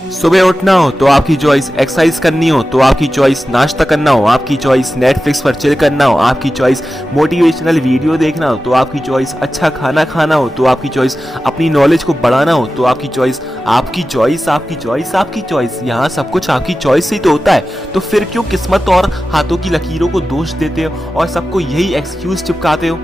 सुबह उठना हो तो आपकी चॉइस एक्सरसाइज करनी हो तो आपकी चॉइस नाश्ता करना हो, आपकी चॉइस नेटफ्लिक्स पर चिल करना हो, आपकी चॉइस मोटिवेशनल वीडियो देखना हो तो आपकी चॉइस अच्छा खाना खाना हो तो आपकी चॉइस अपनी नॉलेज को बढ़ाना हो तो आपकी चॉइस आपकी चॉइस आपकी चॉइस आपकी चॉइस यहाँ सब कुछ आपकी चॉइस से ही तो होता है। तो फिर क्यों किस्मत और हाथों की लकीरों को दोष देते हो और सबको यही एक्सक्यूज चिपकाते हो?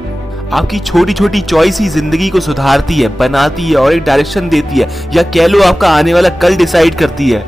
आपकी छोटी छोटी चॉइस ही ज़िंदगी को सुधारती है, बनाती है और एक डायरेक्शन देती है, या कह लो आपका आने वाला कल डिसाइड करती है।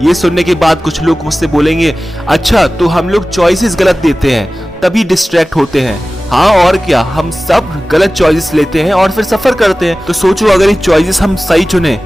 ये सुनने के बाद कुछ लोग मुझसे बोलेंगे अच्छा तो हम लोग चॉइसेस गलत देते हैं, तभी डिस्ट्रैक्ट होते हैं। हाँ और क्या, हम सब गलत चॉइसेस लेते हैं और फिर सफ़र करते हैं। तो सोचो, अगर ये चॉइसेस हम सही चुने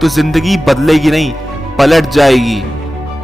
तो ज़िंदगी बदलेगी नहीं, पलट जाएगी।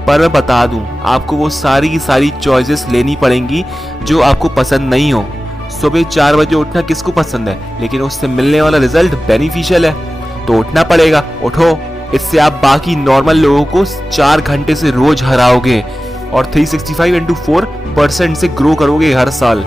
पर मैं बता दूँ, आपको वो सारी की सारी चॉइसेस लेनी पड़ेंगी, जो आपको पसंद नहीं हो। सुबह चार बजे उठना किसको पसंद है? लेकिन उससे मिलने वाला रिज़ल्ट बेनिफिशियल है। तो उठना पड़ेगा। उठो। इससे आप बाकी नॉर्मल लोगों को चार घंटे से रोज हराओगे और 365 sixty five into four percent से ग्रो करोगे हर साल।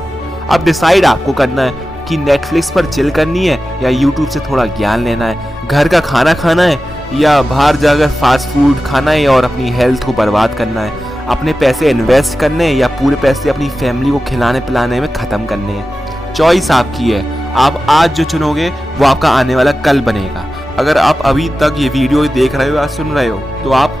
अब डिसाइड आपको करना है कि नेटफ्लिक्स पर चिल करनी है या यूट्यूब से थोड़ा ज्ञान लेना है। घर का खाना खाना है या बाहर जाकर फास्ट फ़ूड खाना है और अपनी हेल्थ को बर्बाद करना है। अपने पैसे इन्वेस्ट करने या पूरे पैसे अपनी फैमिली को खिलाने पिलाने में ख़त्म करने हैं। चॉइस आपकी है। आप आज जो चुनोगे, वो आपका आने वाला कल बनेगा। अगर आप अभी तक ये वीडियो देख रहे हो या सुन रहे हो तो आप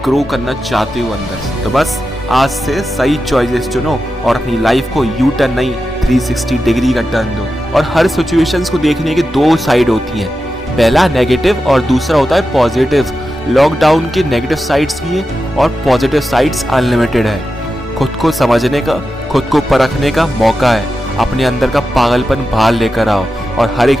ग्रो करना चाहते हो अंदर से। तो बस, आज से सही चॉइसेस चुनो और अपनी लाइफ को यू टर्न नहीं 360 डिग्री का टर्न दो। और हर सिचुएशंस को देखने के दो साइड होती हैं। पहला नेगेटिव और दूसरा होता है पॉजिटिव लॉकडाउन के नेगेटिव साइड्स भी हैं और पॉजिटिव साइड्स अनलिमिटेड है। खुद को समझने का, खुद को परखने का मौका है। अपने अंदर का पागलपन बाहर लेकर आओ और हर एक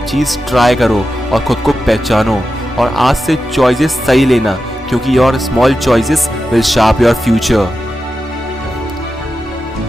चीज़ ट्राई करो और खुद को पहचानो। और आज से चॉइसेस सही लेना, क्योंकि your small choices will sharp your future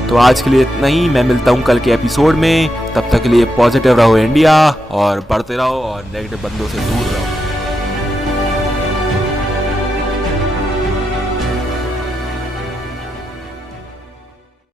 तो आज के लिए इतना ही। मैं मिलता हूँ कल के एपिसोड में। तब तक के लिए पॉजिटिव रहो इंडिया और बढ़ते रहो और नेगेटिव बंदों से दूर रहो।